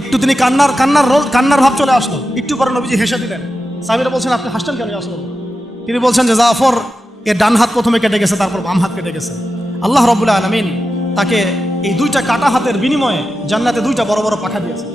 একটু তিনি কান্নার কান্নার রোল, কান্নার ভাব চলে আসলো। একটু পরে নবীজি হেসে দিলেন সাহাবিরা বলছেন, আপনি হাসছেন কেন আসলো তিনি বলছেন যে, জাফর এর ডান হাত প্রথমে কেটে গেছে, তারপর বাম হাত কেটে গেছে। আল্লাহ রবুল্লাহ আলমিন তাকে এই দুইটা কাটা হাতের বিনিময়ে জান্নাতে দুইটা বড় বড় পাখা দিয়েছে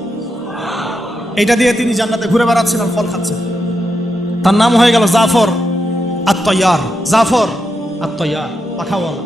এইটা দিয়ে তিনি জান্নাতে ঘুরে বেড়াচ্ছেন আর ফল খাচ্ছেন। তার নাম হয়ে গেল জাফর আত্ময়ার জাফর আত্ময়ার পাখাওয়ালা।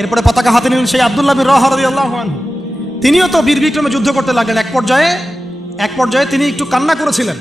এরপরে পতাকা হাতে নিলেন সেই আবদুল্লাহ বিন রহরদি আল্লাহ তিনিও তো বীর বিক্রমে যুদ্ধ করতে লাগলেন এক পর্যায়ে। এক পর্যায়ে তিনি একটু কান্না করেছিলেন।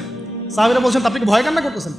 সাহাবিরা বলছেন আপনি কি ভয় কান্না করতেছেন?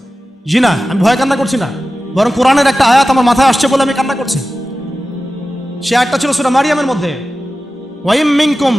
জি না, আমি ভয় কান্না করছি না। বরং কোরআনের একটা আয়াত আমার মাথায় আসছে বলে আমি কান্না করছি। সে আয়াতটা ছিল সুরা মারিয়ামের মধ্যে। ওয়াইম মিনকুম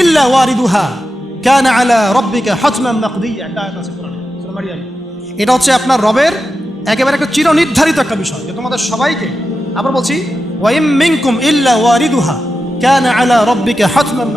ইল্লা ওয়ারিদুহা, কানা আলা রাব্বিকা হাতমান মাকদিয়া একটা আয়াত আছে কোরআনে, সূরা মারিয়াম। এটা হচ্ছে আপনার রবের একেবারে একটা চিরনির্ধারিত একটা বিষয় যে তোমাদের সবাইকে, আবার বলছি, ওয়াইম মিনকুম ইল্লা ওয়ারিদুহা কানা আলা রাব্বিকা হাতমান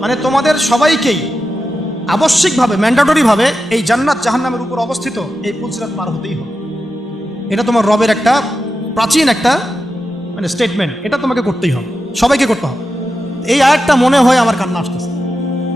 মানে তোমাদের সবাইকেই আবশ্যিকভাবে, ম্যান্ডাটরিভাবে এই জান্নাত জাহান্নামের উপর অবস্থিত এই পুলসিরাত পার হতেই হবে। এটা তোমার রবের একটা প্রাচীন একটা মানে স্টেটমেন্ট এটা তোমাকে করতেই হবে। সবাইকে করতে হবে। এই আয়াতটা মনে হয় আমার কান্না আসতেছে।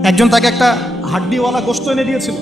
একজন তাকে একটা হাড্ডিওয়ালা গোস্ত এনে দিয়েছিল।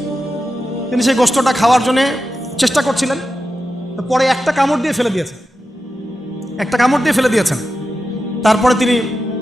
তিনি সেই গোস্তটা খাওয়ার জন্য চেষ্টা করছিলেন। পরে একটা কামড় দিয়ে ফেলে দিয়েছেন। একটা কামড় দিয়ে ফেলে দিয়েছেন। তারপরে তিনি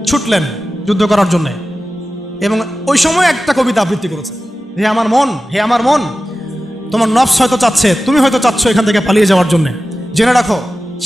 ছুটলেন যুদ্ধ করার জন্যে। এবং ওই সময় একটা কবিতা আবৃত্তি করেছে। হে আমার মন, হে আমার মন, তোমার নফস হয়তো চাচ্ছে, তুমি হয়তো চাচ্ছ এখান থেকে পালিয়ে যাওয়ার জন্য। জেনে রাখো,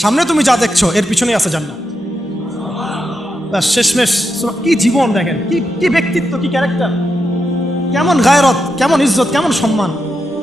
সামনে তুমি যা দেখছ, এর পিছনেই আছে জান্নাত। ব্যাস, শেষমেশ কি জীবন দেখেন, কি কি ব্যক্তিত্ব, কি ক্যারেক্টার কেমন গায়রত, কেমন ইজ্জত, কেমন সম্মান,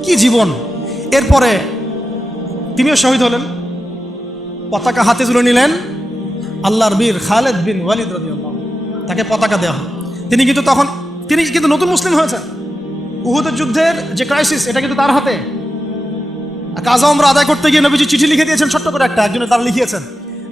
কি জীবন। এরপরে তিনিও শহীদ হলেন, পতাকা হাতে তুলে নিলেন আল্লাহর বীর খালেদ বিন ওয়ালিদ আনহু। তাকে পতাকা দেওয়া হয়। তিনি কিন্তু তখন, তিনি কিন্তু নতুন মুসলিম হয়েছেন। উহুদের যুদ্ধের যে ক্রাইসিস এটা কিন্তু তার হাতে। কাজা আমরা আদায় করতে গিয়ে নবীজি চিঠি লিখে দিয়েছেন ছোট্ট করে একটা, একজনে তারা লিখিয়েছেন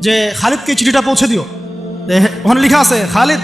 যে, খালিদকে চিঠিটা পৌঁছে দিও। ওখানে লেখা আছে, খালিদ,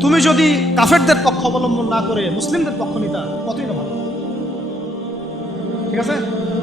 তুমি যদি কাফেরদের পক্ষ অবলম্বন না করে মুসলিমদের পক্ষ নিতা, কতই না ভালো। ঠিক আছে?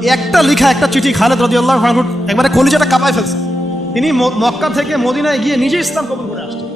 একটা লেখা, একটা চিঠি খালেদ রদিউল্লাহ একবারে কলিজাটা কাঁপায় ফেলছে। তিনি মক্কা থেকে মদিনায় গিয়ে নিজে ইসলাম কবুল করে আসছেন।